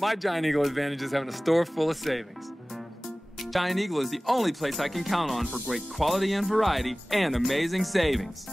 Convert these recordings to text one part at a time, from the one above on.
My Giant Eagle advantage is having a store full of savings. Giant Eagle is the only place I can count on for great quality and variety and amazing savings.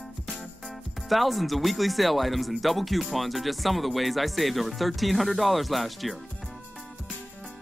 Thousands of weekly sale items and double coupons are just some of the ways I saved over $1,300 last year.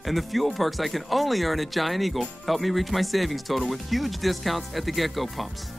And the fuelperks I can only earn at Giant Eagle help me reach my savings total with huge discounts at the GetGo pumps.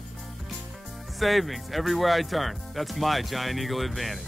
Savings everywhere I turn. That's my Giant Eagle advantage.